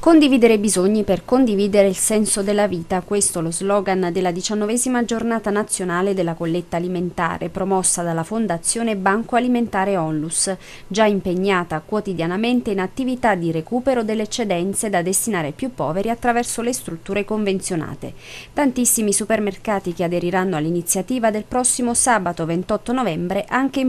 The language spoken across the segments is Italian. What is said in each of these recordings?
Condividere i bisogni per condividere il senso della vita, questo lo slogan della diciannovesima giornata nazionale della colletta alimentare promossa dalla Fondazione Banco Alimentare Onlus, già impegnata quotidianamente in attività di recupero delle eccedenze da destinare ai più poveri attraverso le strutture convenzionate. Tantissimi supermercati che aderiranno all'iniziativa del prossimo sabato 28 novembre anche in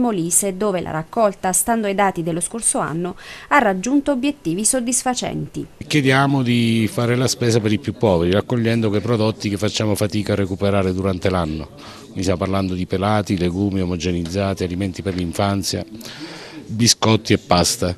Molise, dove la raccolta, stando ai dati dello scorso anno, ha raggiunto obiettivi soddisfacenti chiediamo di fare la spesa per i più poveri, raccogliendo quei prodotti che facciamo fatica a recuperare durante l'anno. Mi stiamo parlando di pelati, legumi omogenizzati, alimenti per l'infanzia, biscotti e pasta.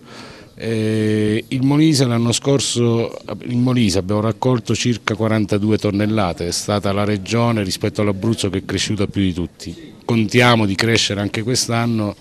Eh, il Molise l'anno scorso, in Molise abbiamo raccolto circa 42 tonnellate, è stata la regione rispetto all'Abruzzo che è cresciuta più di tutti. Contiamo di crescere anche quest'anno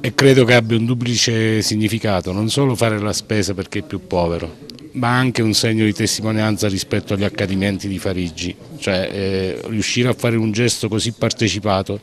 e credo che abbia un duplice significato, non solo fare la spesa perché è più povero, ma anche un segno di testimonianza rispetto agli accadimenti di Farigi, cioè eh, riuscire a fare un gesto così partecipato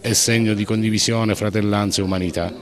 è segno di condivisione, fratellanza e umanità.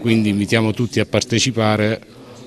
Quindi invitiamo tutti a partecipare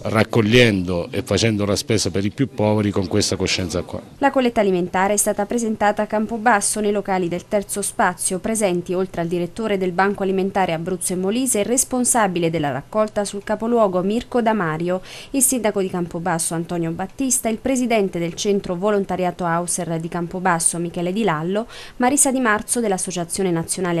raccogliendo e facendo la spesa per i più poveri con questa coscienza qua. La colletta alimentare è stata presentata a Campobasso nei locali del terzo spazio, presenti oltre al direttore del Banco Alimentare Abruzzo e Molise il responsabile della raccolta sul capoluogo Mirko Damario, il sindaco di Campobasso Antonio Battista, il presidente del centro volontariato Auser di Campobasso Michele Di Lallo, Marisa Di Marzo dell'Associazione Nazionale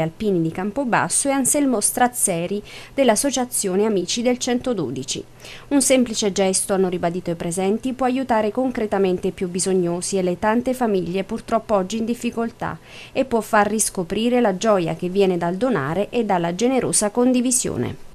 Alpini di Campobasso e Anselmo Strazzeri dell'Associazione Amici del 112. Un semplice gesto, hanno ribadito i presenti, può aiutare concretamente i più bisognosi e le tante famiglie purtroppo oggi in difficoltà e può far riscoprire la gioia che viene dal donare e dalla generosa condivisione.